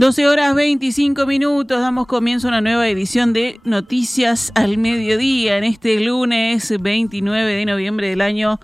12 horas 25 minutos, damos comienzo a una nueva edición de Noticias al Mediodía en este lunes 29 de noviembre del año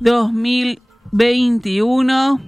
2021.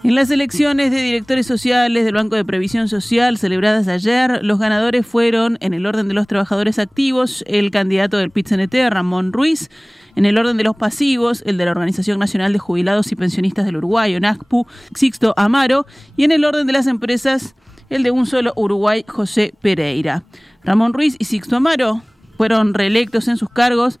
En las elecciones de directores sociales del Banco de Previsión Social celebradas ayer, los ganadores fueron, en el orden de los trabajadores activos, el candidato del PIT-CNT, Ramón Ruiz, en el orden de los pasivos, el de la Organización Nacional de Jubilados y Pensionistas del Uruguay, ONACPU, Sixto Amaro, y en el orden de las empresas, el de un solo Uruguay, José Pereira. Ramón Ruiz y Sixto Amaro fueron reelectos en sus cargos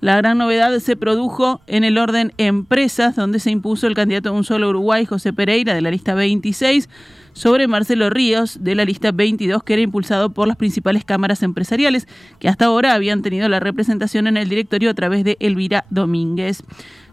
la gran novedad se produjo en el orden empresas, donde se impuso el candidato de un solo Uruguay, José Pereira, de la lista 26, sobre Marcelo Ríos, de la lista 22, que era impulsado por las principales cámaras empresariales, que hasta ahora habían tenido la representación en el directorio a través de Elvira Domínguez.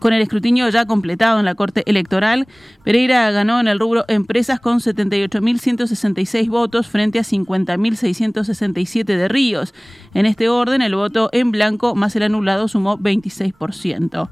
Con el escrutinio ya completado en la Corte Electoral, Pereira ganó en el rubro Empresas con 78.166 votos frente a 50.667 de Ríos. En este orden, el voto en blanco más el anulado sumó 26%.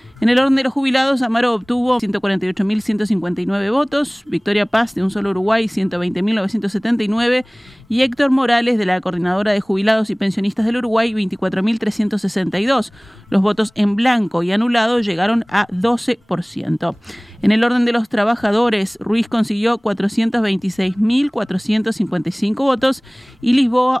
En el orden de los jubilados, Amaro obtuvo 148.159 votos, Victoria Paz de Un Solo Uruguay 120.979 y Héctor Morales de la Coordinadora de Jubilados y Pensionistas del Uruguay 24.362. Los votos en blanco y anulado llegaron a 12%. En el orden de los trabajadores, Ruiz consiguió 426.455 votos y Lisboa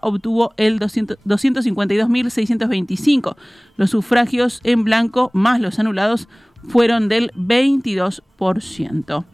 obtuvo el 252.625. Los sufragios en blanco más los anulados fueron del 22%.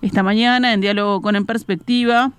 Esta mañana, en diálogo con En Perspectiva,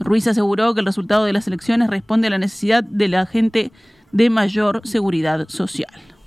Ruiz aseguró que el resultado de las elecciones responde a la necesidad de la gente de mayor seguridad social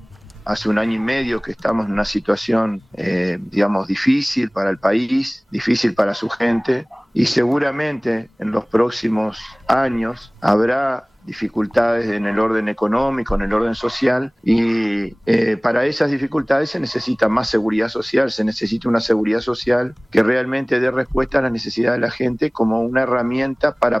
hace un año y medio que estamos en una situación, eh, digamos, difícil para el país, difícil para su gente, y seguramente en los próximos años habrá dificultades en el orden económico, en el orden social, y eh, para esas dificultades se necesita más seguridad social, se necesita una seguridad social que realmente dé respuesta a la necesidad de la gente como una herramienta para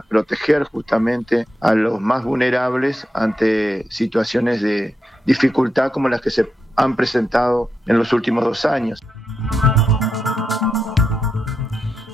proteger justamente a los más vulnerables ante situaciones de dificultad como las que se han presentado en los últimos dos años.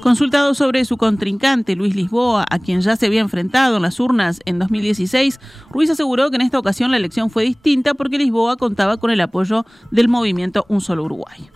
Consultado sobre su contrincante, Luis Lisboa, a quien ya se había enfrentado en las urnas en 2016, Ruiz aseguró que en esta ocasión la elección fue distinta porque Lisboa contaba con el apoyo del movimiento Un Solo Uruguay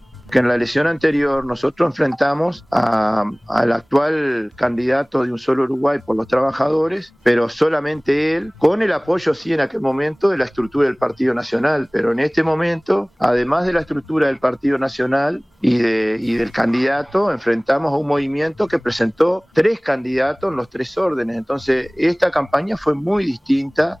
que en la elección anterior nosotros enfrentamos al actual candidato de un solo Uruguay por los trabajadores, pero solamente él, con el apoyo sí en aquel momento de la estructura del Partido Nacional, pero en este momento, además de la estructura del Partido Nacional y, de, y del candidato, enfrentamos a un movimiento que presentó tres candidatos en los tres órdenes. Entonces, esta campaña fue muy distinta.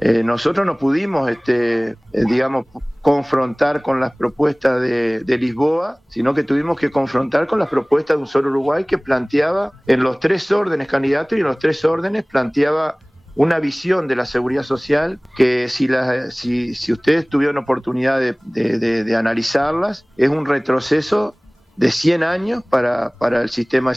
Eh, nosotros no pudimos, este, eh, digamos, confrontar con las propuestas de, Lisboa, sino que tuvimos que confrontar con las propuestas de un solo Uruguay que planteaba en los tres órdenes candidatos y en los tres órdenes planteaba una visión de la seguridad social que si, la, si, si ustedes tuvieron oportunidad de, de, analizarlas, es un retroceso de 100 años para, para el sistema de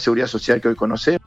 seguridad social que hoy conocemos.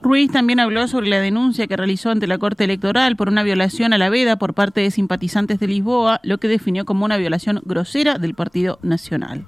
Ruiz también habló sobre la denuncia que realizó ante la Corte Electoral por una violación a la veda por parte de simpatizantes de Lisboa, lo que definió como una violación grosera del Partido Nacional.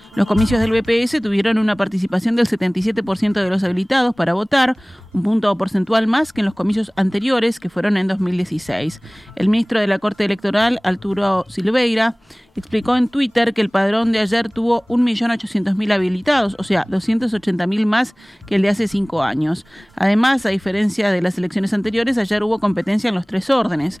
Los comicios del BPS tuvieron una participación del 77% de los habilitados para votar, un punto porcentual más que en los comicios anteriores, que fueron en 2016. El ministro de la Corte Electoral, Arturo Silveira, explicó en Twitter que el padrón de ayer tuvo 1.800.000 habilitados, o sea, 280.000 más que el de hace cinco años. Además, a diferencia de las elecciones anteriores, ayer hubo competencia en los tres órdenes.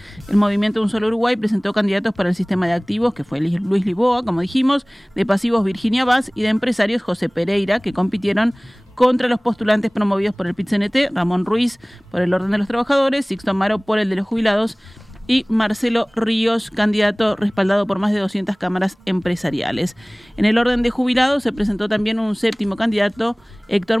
El movimiento Un Solo Uruguay presentó candidatos para el sistema de activos, que fue Luis Liboa, como dijimos, de pasivos Virginia y de empresarios José Pereira, que compitieron contra los postulantes promovidos por el PIT-CNT, Ramón Ruiz por el Orden de los Trabajadores, Sixto Amaro por el de los Jubilados y Marcelo Ríos, candidato respaldado por más de 200 cámaras empresariales. En el orden de jubilados se presentó también un séptimo candidato, Héctor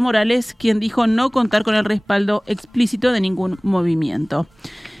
Morales, quien dijo no contar con el respaldo explícito de ningún movimiento.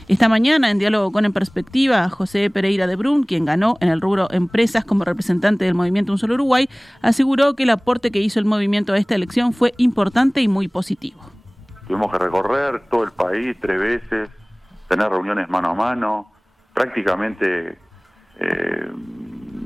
Esta mañana, en diálogo con En Perspectiva, José Pereira de Brun, quien ganó en el rubro Empresas como representante del movimiento Un Solo Uruguay, aseguró que el aporte que hizo el movimiento a esta elección fue importante y muy positivo. Tuvimos que recorrer todo el país tres veces, tener reuniones mano a mano, prácticamente eh,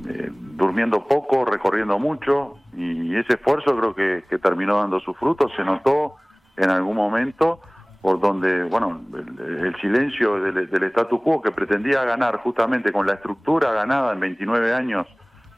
eh, durmiendo poco, recorriendo mucho, y ese esfuerzo creo que, terminó dando sus frutos, se notó en algún momento por donde, bueno, el, silencio del, del status quo que pretendía ganar justamente con la estructura ganada en 29 años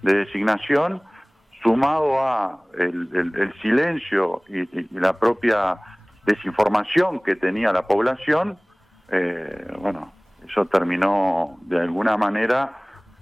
de designación, sumado a el, silencio y, la propia desinformación que tenía la población, eh, bueno, eso terminó de alguna manera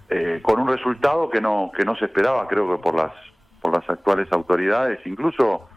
eh, con un resultado que no que no se esperaba, creo que por las por las actuales autoridades, incluso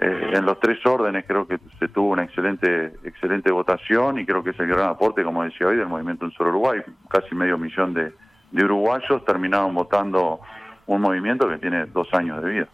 eh, en los tres órdenes creo que se tuvo una excelente excelente votación y creo que es el gran aporte, como decía hoy, del movimiento en Solo Uruguay, casi medio millón de, de uruguayos terminaron votando un movimiento que tiene dos años de vida.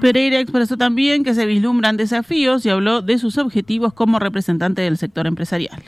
Pereira expresó también que se vislumbran desafíos y habló de sus objetivos como representante del sector empresarial.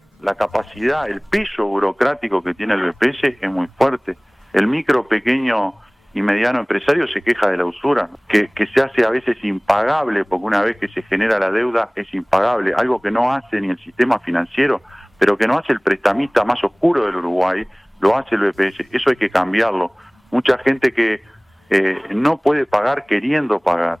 La capacidad, el peso burocrático que tiene el BPS es muy fuerte. El micro, pequeño y mediano empresario se queja de la usura, que, se hace a veces impagable, porque una vez que se genera la deuda es impagable, algo que no hace ni el sistema financiero, pero que no hace el prestamista más oscuro del Uruguay, lo hace el BPS, eso hay que cambiarlo. Mucha gente que eh, no puede pagar queriendo pagar.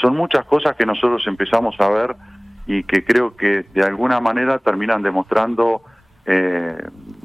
Son muchas cosas que nosotros empezamos a ver y que creo que de alguna manera terminan demostrando eh,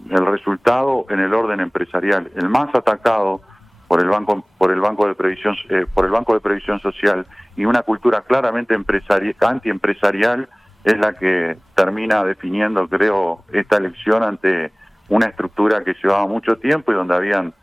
el resultado en el orden empresarial. El más atacado por el banco por el banco de previsión eh, por el banco de previsión social y una cultura claramente empresarial antiempresarial es la que termina definiendo creo esta elección ante una estructura que llevaba mucho tiempo y donde habían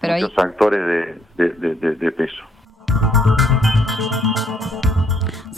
muchos actores de peso.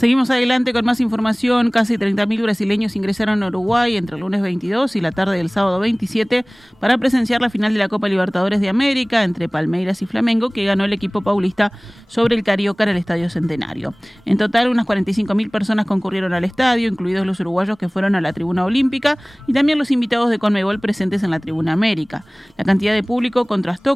Seguimos adelante con más información. Casi 30.000 brasileños ingresaron a Uruguay entre el lunes 22 y la tarde del sábado 27 para presenciar la final de la Copa Libertadores de América entre Palmeiras y Flamengo, que ganó el equipo paulista sobre el Carioca en el Estadio Centenario. En total, unas 45.000 personas concurrieron al estadio, incluidos los uruguayos que fueron a la tribuna olímpica y también los invitados de Conmebol presentes en la tribuna América. La cantidad de público contrastó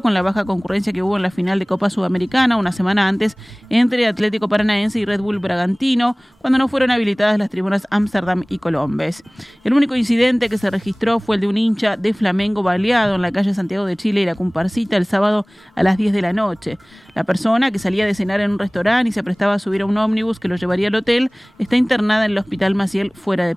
con la baja concurrencia que hubo en la final de Copa Sudamericana una semana antes entre Atlético Paranaense y Red Bull Bragantino cuando no fueron habilitadas las tribunas Ámsterdam y Colombes. El único incidente que se registró fue el de un hincha de Flamengo baleado en la calle Santiago de Chile y la Comparsita el sábado a las 10 de la noche. La persona que salía de cenar en un restaurante y se prestaba a subir a un ómnibus que lo llevaría al hotel está internada en el Hospital Maciel fuera de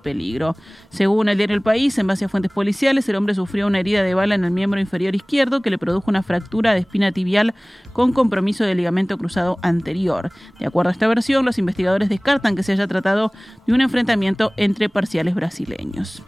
peligro. Según el diario El País, en base a fuentes policiales, el hombre sufrió una herida de bala en el miembro inferior izquierdo que le produjo una fractura de espina tibial con compromiso de ligamento cruzado anterior. De acuerdo a esta versión, los investigadores descartan que se haya tratado de un enfrentamiento entre parciales brasileños.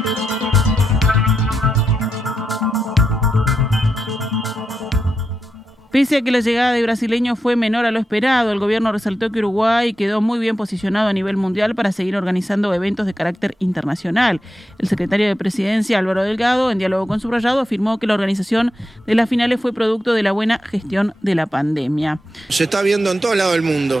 Pese a que la llegada de brasileños fue menor a lo esperado, el gobierno resaltó que Uruguay quedó muy bien posicionado a nivel mundial para seguir organizando eventos de carácter internacional. El secretario de Presidencia, Álvaro Delgado, en diálogo con Subrayado, afirmó que la organización de las finales fue producto de la buena gestión de la pandemia. Se está viendo en todo lado del mundo.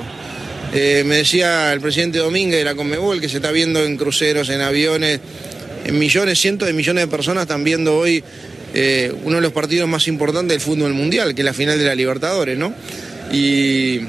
Eh, me decía el presidente Domínguez de la Conmebol que se está viendo en cruceros, en aviones, en millones, cientos de millones de personas están viendo hoy eh, uno de los partidos más importantes del fútbol mundial, que es la final de la Libertadores, ¿no? Y,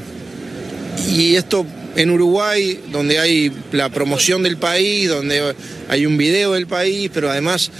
y esto en Uruguay, donde hay la promoción del país, donde hay un video del país, pero además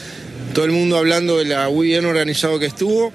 todo el mundo hablando de la muy bien organizado que estuvo,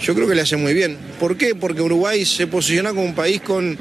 yo creo que le hace muy bien. ¿Por qué? Porque Uruguay se posiciona como un país con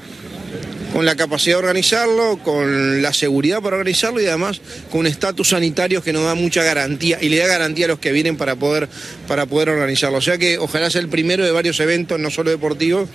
con la capacidad de organizarlo, con la seguridad para organizarlo y además con un estatus sanitario que nos da mucha garantía y le da garantía a los que vienen para poder, para poder organizarlo. O sea que ojalá sea el primero de varios eventos, no solo deportivos.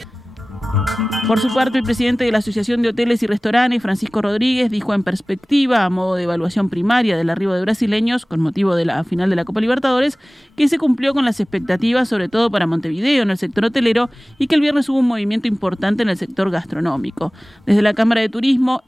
Por su parte, el presidente de la Asociación de Hoteles y Restaurantes, Francisco Rodríguez, dijo en perspectiva, a modo de evaluación primaria del arribo de brasileños, con motivo de la final de la Copa Libertadores, que se cumplió con las expectativas, sobre todo para Montevideo en el sector hotelero, y que el viernes hubo un movimiento importante en el sector gastronómico. Desde la Cámara de Turismo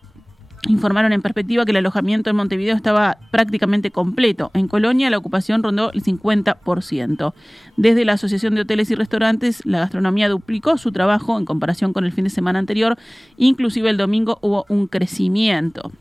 informaron en perspectiva que el alojamiento en Montevideo estaba prácticamente completo. En Colonia la ocupación rondó el 50%. Desde la Asociación de Hoteles y Restaurantes, la gastronomía duplicó su trabajo en comparación con el fin de semana anterior. Inclusive el domingo hubo un crecimiento.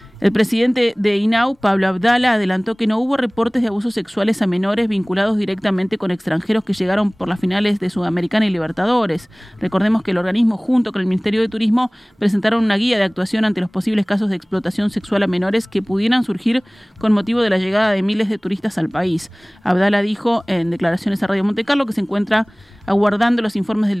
El presidente de INAU, Pablo Abdala, adelantó que no hubo reportes de abusos sexuales a menores vinculados directamente con extranjeros que llegaron por las finales de Sudamericana y Libertadores. Recordemos que el organismo, junto con el Ministerio de Turismo, presentaron una guía de actuación ante los posibles casos de explotación sexual a menores que pudieran surgir con motivo de la llegada de miles de turistas al país. Abdala dijo en declaraciones a Radio Montecarlo que se encuentra aguardando los informes del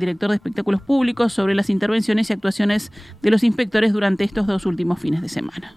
director de espectáculos públicos sobre las intervenciones y actuaciones de los inspectores durante estos dos últimos fines de semana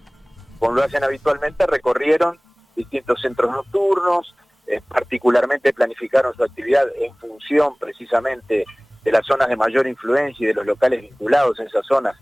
como lo hacen habitualmente, recorrieron distintos centros nocturnos, eh, particularmente planificaron su actividad en función precisamente de las zonas de mayor influencia y de los locales vinculados en esas zonas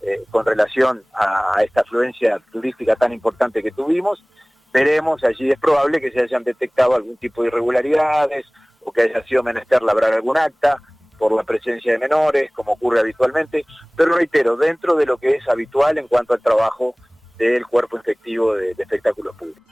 eh, con relación a, esta afluencia turística tan importante que tuvimos. Veremos, allí es probable que se hayan detectado algún tipo de irregularidades o que haya sido menester labrar algún acta por la presencia de menores, como ocurre habitualmente, pero reitero, dentro de lo que es habitual en cuanto al trabajo del cuerpo efectivo de, de espectáculos públicos.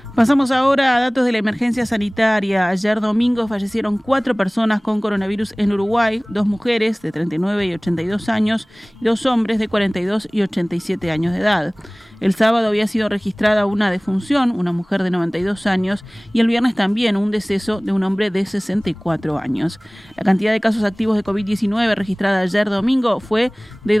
Pasamos ahora a datos de la emergencia sanitaria. Ayer domingo fallecieron cuatro personas con coronavirus en Uruguay, dos mujeres de 39 y 82 años y dos hombres de 42 y 87 años de edad. El sábado había sido registrada una defunción, una mujer de 92 años, y el viernes también un deceso de un hombre de 64 años. La cantidad de casos activos de COVID-19 registrada ayer domingo fue de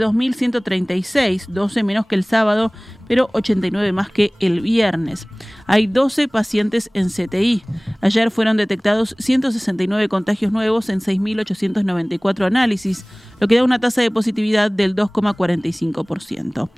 2.136, 12 menos que el sábado, pero 89 más que el viernes. Hay 12 pacientes en CTI. Ayer fueron detectados 169 contagios nuevos en 6.894 análisis, lo que da una tasa de positividad del 2,45%.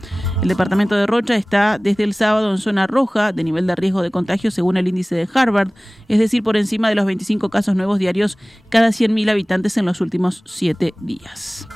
El departamento de Rocha está desde el sábado en zona roja de nivel de riesgo de contagio según el índice de Harvard, es decir, por encima de los 25 casos nuevos diarios cada 100.000 habitantes en los últimos 7 días.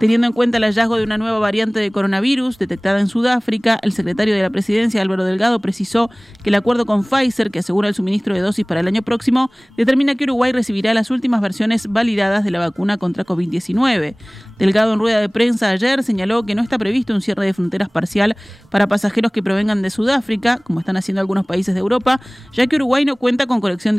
Teniendo en cuenta el hallazgo de una nueva variante de coronavirus detectada en Sudáfrica, el secretario de la presidencia, Álvaro Delgado, precisó que el acuerdo con Pfizer, que asegura el suministro de dosis para el año próximo, determina que Uruguay recibirá las últimas versiones validadas de la vacuna contra COVID-19. Delgado, en rueda de prensa ayer, señaló que no está previsto un cierre de fronteras parcial para pasajeros que provengan de Sudáfrica, como están haciendo algunos países de Europa, ya que Uruguay no cuenta con conexión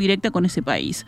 directa con ese país.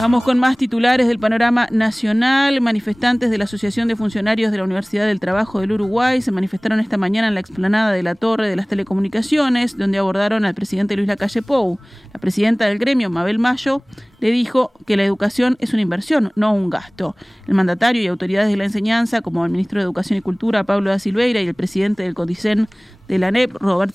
Vamos con más titulares del panorama nacional. Manifestantes de la Asociación de Funcionarios de la Universidad del Trabajo del Uruguay se manifestaron esta mañana en la explanada de la Torre de las Telecomunicaciones, donde abordaron al presidente Luis Lacalle Pou. La presidenta del gremio, Mabel Mayo, le dijo que la educación es una inversión, no un gasto. El mandatario y autoridades de la enseñanza, como el ministro de Educación y Cultura, Pablo da Silveira, y el presidente del CODICEN de la NEP, Robert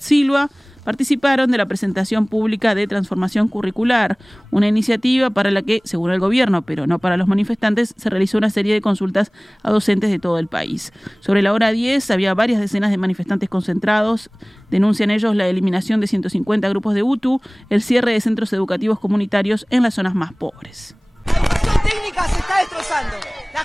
Silva, participaron de la presentación pública de transformación curricular, una iniciativa para la que, según el gobierno, pero no para los manifestantes, se realizó una serie de consultas a docentes de todo el país. Sobre la hora 10 había varias decenas de manifestantes concentrados. Denuncian ellos la eliminación de 150 grupos de UTU, el cierre de centros educativos comunitarios en las zonas más pobres. La educación técnica se está destrozando. La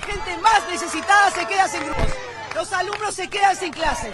gente más necesitada se queda sin grupos. Los alumnos se quedan sin clases.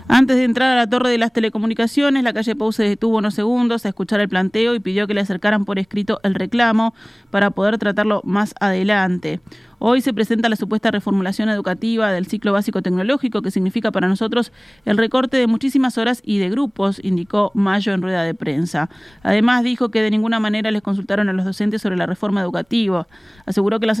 Antes de entrar a la torre de las telecomunicaciones, la calle Pau se detuvo unos segundos a escuchar el planteo y pidió que le acercaran por escrito el reclamo para poder tratarlo más adelante. Hoy se presenta la supuesta reformulación educativa del ciclo básico tecnológico, que significa para nosotros el recorte de muchísimas horas y de grupos, indicó Mayo en rueda de prensa. Además, dijo que de ninguna manera les consultaron a los docentes sobre la reforma educativa. Aseguró que las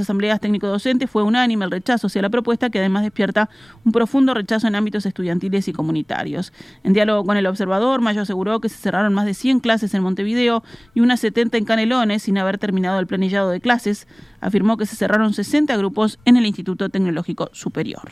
asambleas técnico-docentes fue unánime el rechazo hacia la propuesta, que además despierta un profundo rechazo en ámbitos estudiantiles y comunitarios. En diálogo con el observador, Mayo aseguró que se cerraron más de 100 clases en Montevideo y unas 70 en Canelones sin haber terminado el planillado de clases. Afirmó que se cerraron 60 grupos en el Instituto Tecnológico Superior.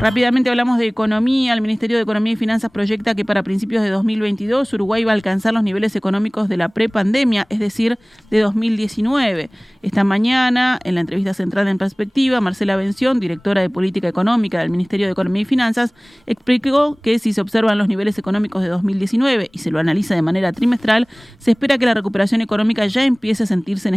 Rápidamente hablamos de economía. El Ministerio de Economía y Finanzas proyecta que para principios de 2022 Uruguay va a alcanzar los niveles económicos de la prepandemia, es decir, de 2019. Esta mañana, en la entrevista central en perspectiva, Marcela Bención, directora de Política Económica del Ministerio de Economía y Finanzas, explicó que si se observan los niveles económicos de 2019 y se lo analiza de manera trimestral, se espera que la recuperación económica ya empiece a sentirse en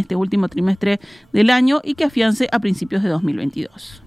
este último trimestre del año y que afiance a principios de 2022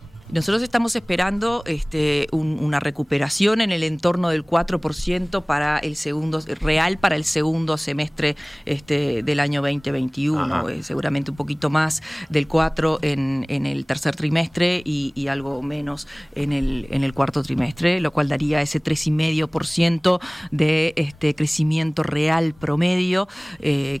Nosotros estamos esperando este, una recuperación en el entorno del 4% para el segundo real para el segundo semestre este, del año 2021, eh, seguramente un poquito más del 4 en, en el tercer trimestre y, algo menos en el, en el cuarto trimestre, lo cual daría ese 3,5% de este, crecimiento real promedio eh,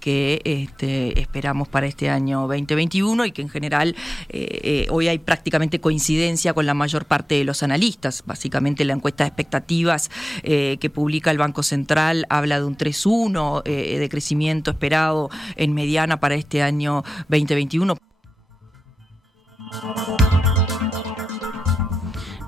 que este, esperamos para este año 2021 y que en general eh, hoy hay prácticamente coincidencia con la mayor parte de los analistas. Básicamente la encuesta de expectativas que publica el Banco Central habla de un 3,1 de crecimiento esperado en mediana para este año 2021.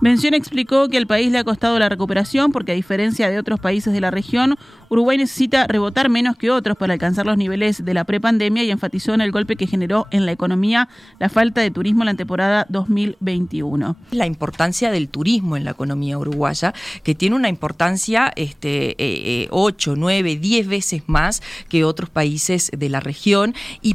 Mención explicó que al país le ha costado la recuperación porque a diferencia de otros países de la región, Uruguay necesita rebotar menos que otros para alcanzar los niveles de la prepandemia y enfatizó en el golpe que generó en la economía la falta de turismo en la temporada 2021. La importancia del turismo en la economía uruguaya, que tiene una importancia este, 8, 9, 10 veces más que otros países de la región y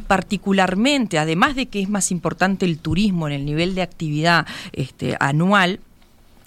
particularmente, además de que es más importante el turismo en el nivel de actividad este, anual,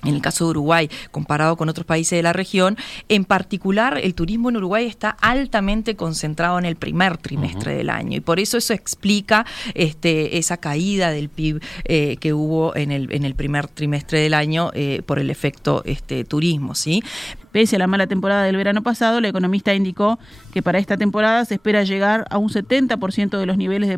en el caso de Uruguay, comparado con otros países de la región, en particular el turismo en Uruguay está altamente concentrado en el primer trimestre del año y por eso eso explica este, esa caída del PIB eh, que hubo en el, en el primer trimestre del año eh, por el efecto este, turismo. ¿sí? Pese a la mala temporada del verano pasado, la economista indicó que para esta temporada se espera llegar a un 70% de los niveles de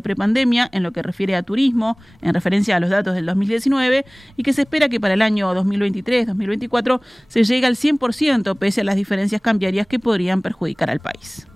prepandemia en lo que refiere a turismo, en referencia a los datos del 2019, y que se espera que para el año 2023-2024 se llegue al 100% pese a las diferencias cambiarias que podrían perjudicar al país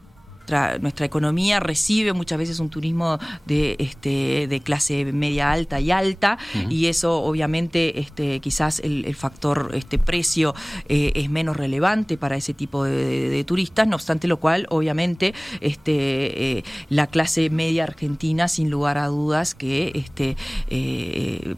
nuestra, economía recibe muchas veces un turismo de, este, de clase media alta y alta, y eso obviamente este, quizás el, factor este, precio eh, es menos relevante para ese tipo de, turistas, no obstante lo cual obviamente este, eh, la clase media argentina sin lugar a dudas que este, eh,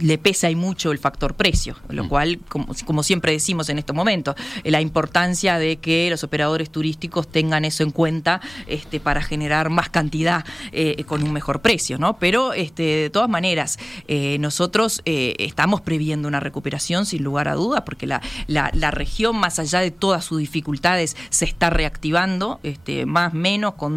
le pesa y mucho el factor precio, lo mm. cual, como, siempre decimos en estos momentos, la importancia de que los operadores turísticos tengan eso en cuenta este, para generar más cantidad eh, con un mejor precio, ¿no? Pero este, de todas maneras, eh, nosotros eh, estamos previendo una recuperación sin lugar a dudas, porque la, la, región, más allá de todas sus dificultades, se está reactivando, este, más menos, con,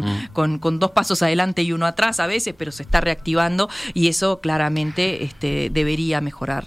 mm. con, con, dos pasos adelante y uno atrás a veces, pero se está reactivando y eso claramente este, debe mejorar.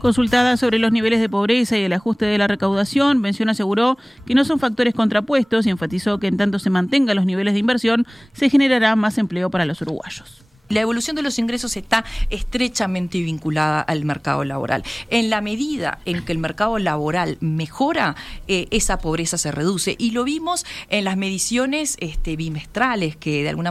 Consultada sobre los niveles de pobreza y el ajuste de la recaudación, Mención aseguró que no son factores contrapuestos y enfatizó que en tanto se mantengan los niveles de inversión, se generará más empleo para los uruguayos. La evolución de los ingresos está estrechamente vinculada al mercado laboral. En la medida en que el mercado laboral mejora, eh, esa pobreza se reduce. Y lo vimos en las mediciones este, bimestrales que de alguna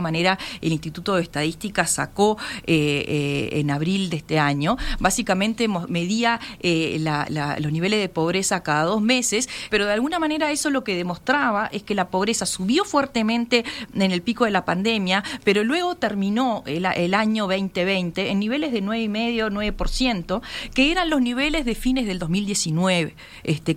manera el Instituto de Estadística sacó eh, eh, en abril de este año. Básicamente medía los niveles de pobreza cada dos meses, pero de alguna manera eso lo que demostraba es que la pobreza subió fuertemente en el pico de la pandemia, pero luego terminó el el año 2020 en niveles de 9,5, 9%, que eran los niveles de fines del 2019, este,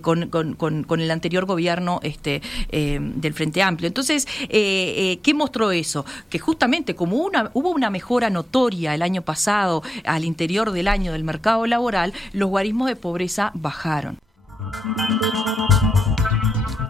con, con, el anterior gobierno este, eh, del Frente Amplio. Entonces, eh, eh, ¿qué mostró eso? Que justamente como una, hubo una mejora notoria el año pasado al interior del año del mercado laboral, los guarismos de pobreza bajaron.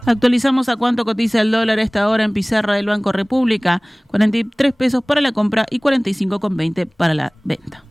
Actualizamos a cuánto cotiza el dólar a esta hora en pizarra del Banco República. 43 pesos para la compra y 45,20 para la venta.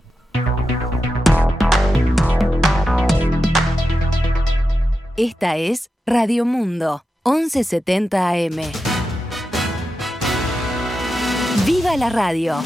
Esta es Radio Mundo, 1170 AM. ¡Viva la radio!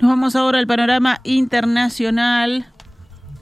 Nos vamos ahora al panorama internacional.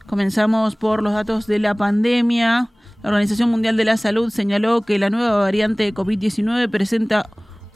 Comenzamos por los datos de la pandemia. La Organización Mundial de la Salud señaló que la nueva variante de COVID-19 presenta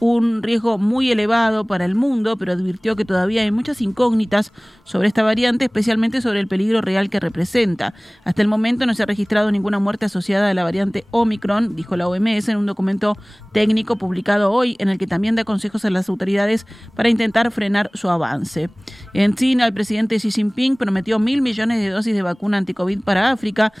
un riesgo muy elevado para el mundo, pero advirtió que todavía hay muchas incógnitas sobre esta variante, especialmente sobre el peligro real que representa. Hasta el momento no se ha registrado ninguna muerte asociada a la variante Omicron, dijo la OMS en un documento técnico publicado hoy, en el que también da consejos a las autoridades para intentar frenar su avance. En China, el presidente Xi Jinping prometió mil millones de dosis de vacuna anticovid para África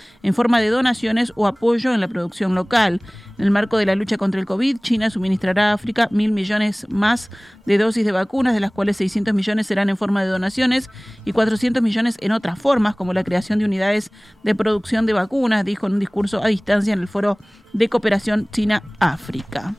en forma de donaciones o apoyo en la producción local. En el marco de la lucha contra el COVID, China suministrará a África mil millones más de dosis de vacunas, de las cuales 600 millones serán en forma de donaciones y 400 millones en otras formas, como la creación de unidades de producción de vacunas, dijo en un discurso a distancia en el Foro de Cooperación China-África.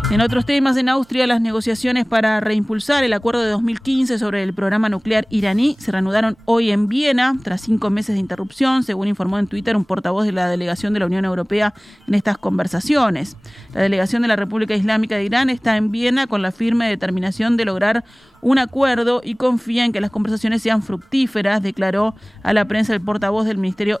En otros temas, en Austria, las negociaciones para reimpulsar el acuerdo de 2015 sobre el programa nuclear iraní se reanudaron hoy en Viena, tras cinco meses de interrupción, según informó en Twitter un portavoz de la delegación de la Unión Europea en estas conversaciones. La delegación de la República Islámica de Irán está en Viena con la firme determinación de lograr un acuerdo y confía en que las conversaciones sean fructíferas, declaró a la prensa el portavoz del Ministerio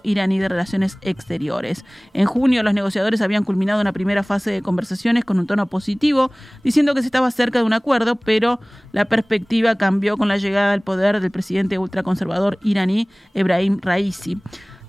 iraní de Relaciones Exteriores. En junio, los negociadores habían culminado una primera fase de conversaciones con un tono positivo, diciendo que se estaba cerca de un acuerdo, pero la perspectiva cambió con la llegada al poder del presidente ultraconservador iraní Ebrahim Raisi.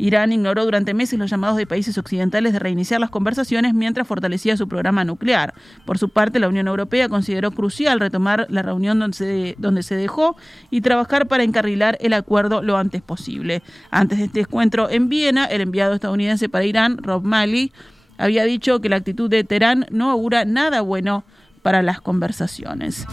Irán ignoró durante meses los llamados de países occidentales de reiniciar las conversaciones mientras fortalecía su programa nuclear. Por su parte, la Unión Europea consideró crucial retomar la reunión donde se, donde se dejó y trabajar para encarrilar el acuerdo lo antes posible. Antes de este encuentro en Viena, el enviado estadounidense para Irán, Rob Malley, había dicho que la actitud de Teherán no augura nada bueno para las conversaciones.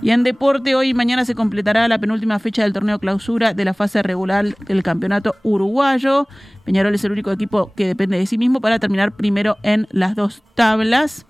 Y en deporte, hoy y mañana se completará la penúltima fecha del torneo clausura de la fase regular del campeonato uruguayo. Peñarol es el único equipo que depende de sí mismo para terminar primero en las dos tablas.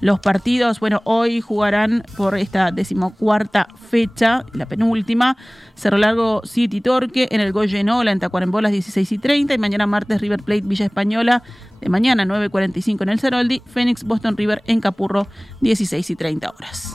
Los partidos, bueno, hoy jugarán por esta decimocuarta fecha, la penúltima. Cerro Largo City Torque en el Goyenola en Tacuarembó 16 y 30. Y mañana martes River Plate Villa Española de mañana 9.45 en el Ceroldi. Phoenix Boston River en Capurro 16 y 30 horas.